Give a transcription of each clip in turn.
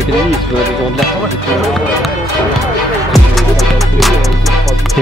l'académie, si besoin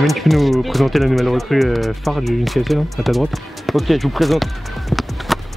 de tu peux nous présenter la nouvelle recrue euh, phare du UNCSC là, à ta droite Ok, je vous présente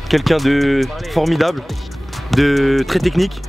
quelqu'un de formidable, de très technique,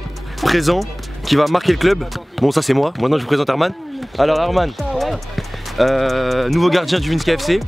présent, qui va marquer le club. Bon, ça c'est moi. Maintenant, je vous présente Herman. Alors, Herman, euh, nouveau gardien du Vinci FC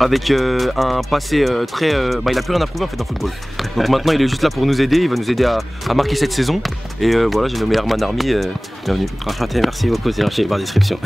avec euh, un passé euh, très. euh, bah, il a plus rien à prouver en fait dans le football. Donc maintenant il est juste là pour nous aider, il va nous aider à, à marquer cette saison. Et euh, voilà, j'ai nommé Herman Army, euh, bienvenue. Enchanté, merci beaucoup, c'est gentil par description.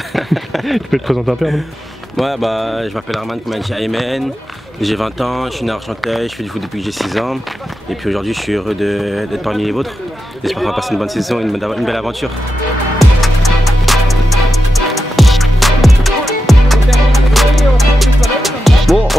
Tu peux te présenter un peu Arnaud Ouais, bah, je m'appelle Arman, comme dit. J'ai 20 ans, je suis né à Argenteuil, je fais du foot depuis que j'ai 6 ans. Et puis aujourd'hui, je suis heureux de- d'être parmi les vôtres. J'espère qu'on va passer une bonne saison et une, bonne- une belle aventure.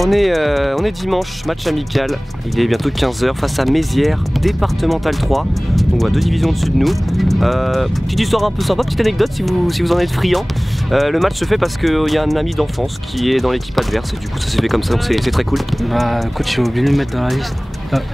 On est, euh, on est dimanche, match amical. Il est bientôt 15h face à Mézières, départemental 3. Donc voilà, deux divisions au-dessus de nous. Euh, petite histoire un peu sympa, petite anecdote si vous, si vous en êtes friand. Euh, le match se fait parce qu'il y a un ami d'enfance qui est dans l'équipe adverse et du coup ça s'est fait comme ça, donc c'est très cool. Bah coach j'ai oublié de le mettre dans la liste.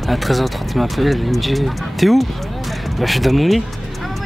À 13h30 il m'appelle, il me dit T'es où? Bah je suis dans mon lit.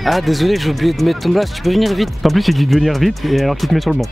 Ah désolé j'ai oublié de mettre ton blast, tu peux venir vite En plus, il dit de venir vite et alors qu'il te met sur le banc.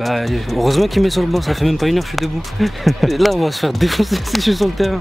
Bah heureusement qu'il met sur le banc, ça fait même pas une heure que je suis debout. Et là on va se faire défoncer si je suis sur le terrain.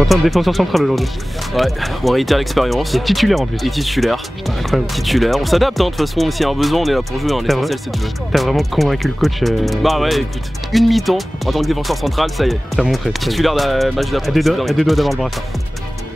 Quentin, défenseur central aujourd'hui. Ouais, on réitère l'expérience. Il est titulaire en plus. Et titulaire. Incroyable. Titulaire. On s'adapte, hein, de toute façon, s'il y a un besoin, on est là pour jouer. hein. C'est L'essentiel, c'est de jouer. T'as vraiment convaincu le coach. euh, Bah ouais, écoute, une mi-temps en tant que défenseur central, ça y est. T'as montré. Titulaire d'un match À d'après. à deux doigts d'avoir le brassard.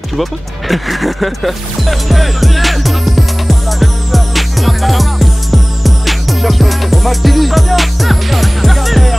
Tu le vois pas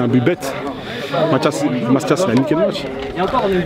c'est un but bête. Mathias, Mathias il a niqué le match.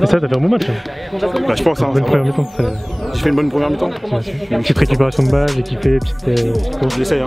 Et ça, t'as fait un bon match. hein. Bah, je pense, hein. Bonne première mi-temps. J'ai fait une bonne première mi-temps. Petite récupération de balle, j'ai kiffé, petite. euh, petite course. On essaye, hein.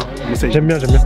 J'aime bien, j'aime bien.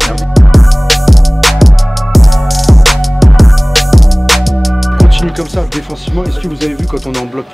Continue comme ça, défensivement. Est-ce que vous avez vu quand on est en bloc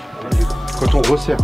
Quand on resserre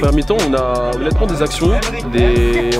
Première mi-temps, on a honnêtement des actions,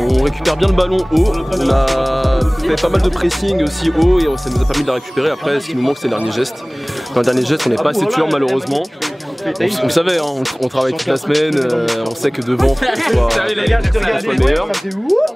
on récupère bien le ballon haut, on a fait pas mal de pressing aussi haut et ça nous a permis de la récupérer. Après, ce qui nous manque, c'est le dernier geste. Dans le dernier geste, on n'est pas assez tueur malheureusement. On, le savez, hein, on, on travaille toute la semaine, euh, on sait que devant, le meilleur.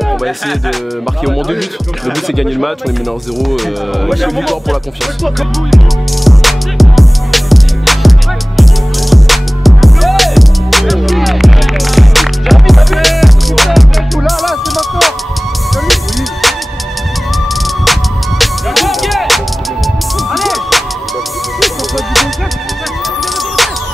On va essayer de marquer au moins deux buts. Le but, c'est gagner le match, on est meneur 0 euh, victoire pour la confiance.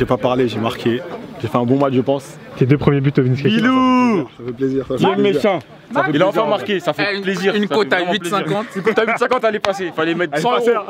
J'ai pas parlé, j'ai marqué. J'ai fait un bon match, je pense. Tes deux premiers buts au Vinicius. Bilou Ça fait plaisir. Ça fait Il est plaisir. méchant. Ça fait Il a plaisir, enfin marqué, ça fait plaisir. Une ça cote fait à vraiment plaisir. 8,50. Une cote à 8,50 allait passer, il fallait mettre Allez, 100 passer, euros.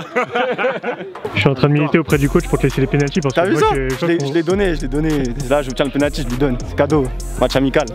Je suis en train de militer auprès du coach pour te laisser les pénalties parce que T'as je vu ça que Je l'ai- donné, je l'ai donné. Là, je tiens le penalty, je lui donne. C'est cadeau. Match amical.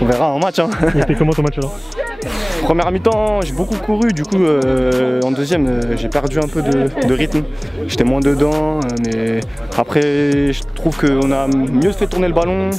On verra en match. Hein. Il était comment ton match alors Première mi-temps, j'ai beaucoup couru. Du coup, euh, en deuxième, euh, j'ai perdu un peu de, de rythme. J'étais moins dedans. euh, mais après, je trouve qu'on a mieux fait tourner le ballon.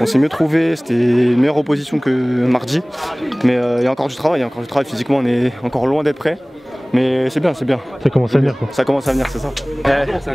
On s'est mieux trouvé. C'était une meilleure opposition que mardi. Mais euh, il y a encore du travail. Il y a encore du travail. Physiquement, on est encore loin d'être prêt. Mais c'est bien, c'est bien. Ça commence à venir quoi. Ça commence à venir, c'est ça.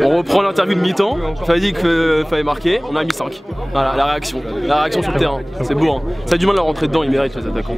On reprend l'interview de mi-temps, fallait dit qu'il fallait marquer, on a mis 5. Voilà, la réaction. La réaction sur le terrain. C'est beau, hein. Ça a du mal à rentrer dedans, ils méritent les attaquants.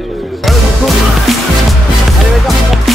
T'as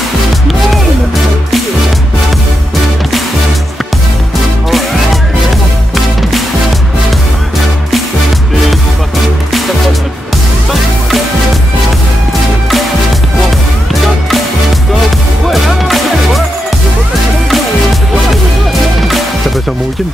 week-end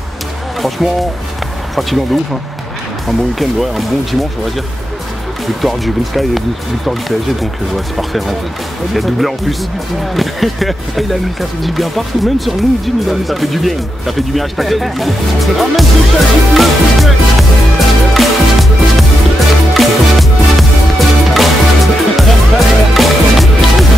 Franchement, fatigant de ouf. hein. Un bon week-end, ouais, un bon dimanche, on va dire. Victoire du Benska et victoire du PSG, donc euh, ouais, c'est parfait. hein. Il y a doublé en plus. Il a mis ça fait du bien partout, même sur LinkedIn il a mis Ça fait du bien, ça fait du bien. hashtag.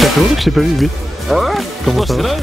Ça fait longtemps que je t'ai pas vu, lui. Ah ouais Comment ça va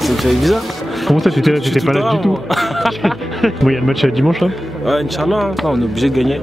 C'est déjà bizarre. Comment ça, t'étais là T'étais pas là là, du tout Bon, il y a le match euh, dimanche là. Ouais, Inch'Allah, hein. Non, on est obligé de gagner.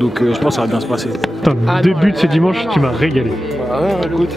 Donc euh, je pense que ça va bien se passer. Putain, début de ce dimanche, tu m'as régalé. Ah ouais, écoute.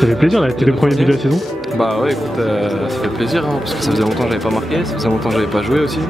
Ça fait plaisir là, tes deux premiers buts de la saison. Bah ouais, écoute, euh, ça fait plaisir hein, parce que ça faisait longtemps que j'avais pas marqué, ça faisait longtemps que j'avais pas joué aussi.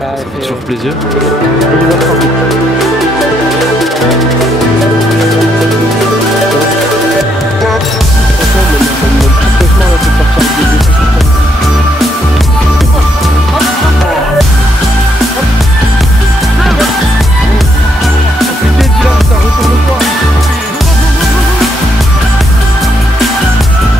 Ça fait toujours plaisir.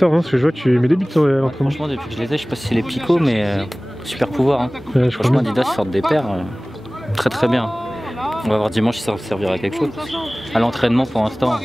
Prédateurs, hein, parce que je vois que tu mets des buts sur euh, l'entraînement. Franchement, depuis que je les ai, je sais pas si c'est les picots, mais euh, super pouvoir. hein. Ouais, je crois Franchement, bien. Adidas sortent des paires euh, très très bien. On va voir dimanche si ça servira à quelque chose. À l'entraînement pour l'instant.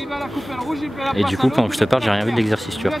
Et du coup, pendant que je te parle, j'ai rien vu de l'exercice, tu vois.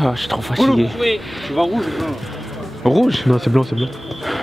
Ah, je suis trop fatigué. Tu vas rouge Rouge Non, c'est blanc, c'est blanc.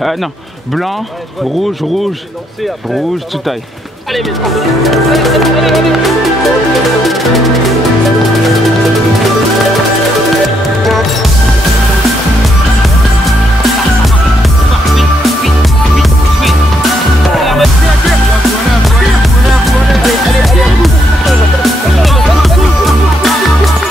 Ah non, blanc, rouge, rouge, rouge, tout taille.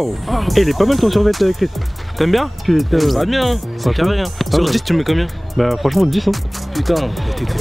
Wow Eh, il est pas mal ton survêt, euh, Chris. T'aimes bien Putain. Ça va bien, hein. c'est carré. Hein. pas Sur mal. 10, tu mets combien Bah, franchement, 10 hein. Putain,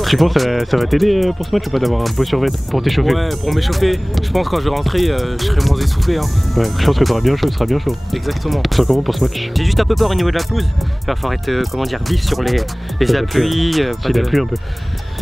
Tu penses que ça, ça va t'aider euh, pour ce match ou pas d'avoir un beau survêt pour t'échauffer Ouais, pour m'échauffer, je pense quand je vais rentrer, euh, je serai moins essoufflé. Hein. Ouais, je pense que t'auras bien chaud, tu seras bien chaud. Exactement. Comment pour ce match J'ai juste un peu peur au niveau de la pelouse. Il va falloir être, euh, comment dire, vif sur les, les appuis. euh, pas S'il a de- plu un peu.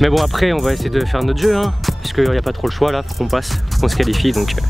Mais bon, après, on va essayer de faire notre jeu, hein, puisqu'il n'y a pas trop le choix là, faut qu'on passe, faut qu'on se qualifie, donc euh,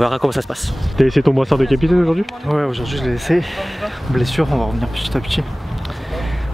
on verra comment ça se passe. T'as laissé ton brassard de capitaine aujourd'hui Ouais, aujourd'hui je l'ai laissé. Blessure, on va revenir petit à petit.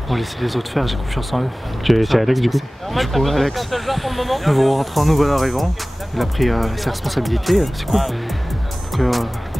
On va laisser les autres faire, j'ai confiance en eux. Tu as laissé Alex du coup Du coup, Alex, nouveau rentrant, nouvel arrivant. Il a pris euh, ses responsabilités, euh, c'est cool. Donc, euh,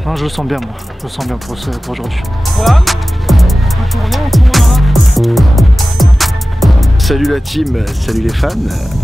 non, je le sens bien, moi. Je le sens bien pour, aujourd'hui. Salut la team, salut les fans.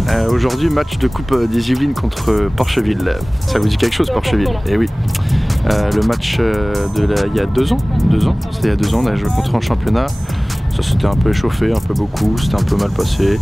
Euh, Aujourd'hui, match de Coupe des Yvelines contre Porcheville. Ça vous dit quelque chose, Porcheville? Eh oui. Euh, le match euh, il y a deux ans, deux ans, c'était il y a deux ans, on a joué contre en championnat. Ça s'était un peu échauffé, un peu beaucoup, c'était un peu mal passé.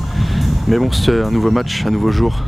Mais bon, c'est un nouveau match, un nouveau jour,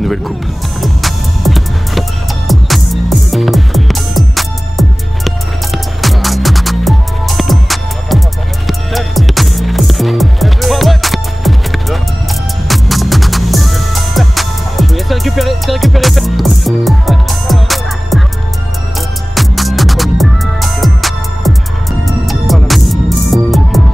nouvelle coupe.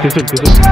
T'es seul, t'es seul, t'es seul.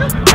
Ha ha!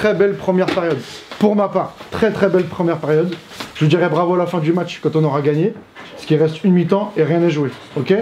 Très belle première période. Pour ma part, très très belle première période. Je vous dirais bravo à la fin du match quand on aura gagné. Parce qu'il reste une mi-temps et rien n'est joué. Ok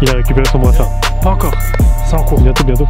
Il a récupéré son brassard. Pas encore. C'est en cours. Bientôt, bientôt.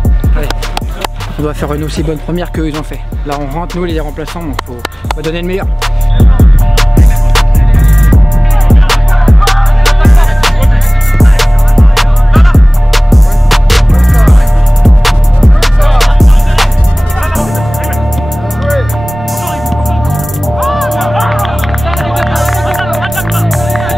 On doit faire une aussi bonne première qu'eux ils ont fait. Là on rentre nous les remplaçants donc faut, faut donner le meilleur.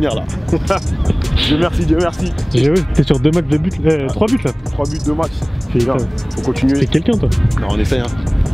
Revenir là. Dieu merci, Dieu merci. J'ai vu, t'es sur deux matchs de but, euh, trois buts là. Trois buts, deux matchs. C'est Bien, faut continuer. T'es quelqu'un toi Non, on essaye, hein.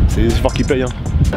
C'est les efforts qui payent. Hein.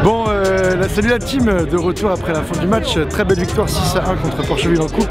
Bon, euh, la- salut la team, de retour après la fin du match. Très belle victoire 6 à 1 contre Porcheville en coupe.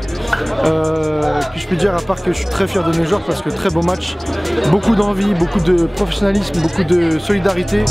Euh, puis je peux dire à part que je suis très fier de mes joueurs parce que très beau match. Beaucoup d'envie, beaucoup de professionnalisme, beaucoup de solidarité.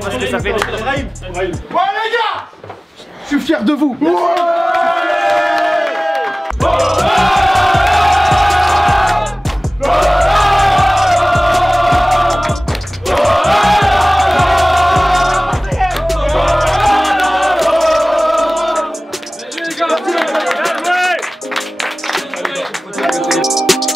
Parce que ça fait. Je suis fier de vous.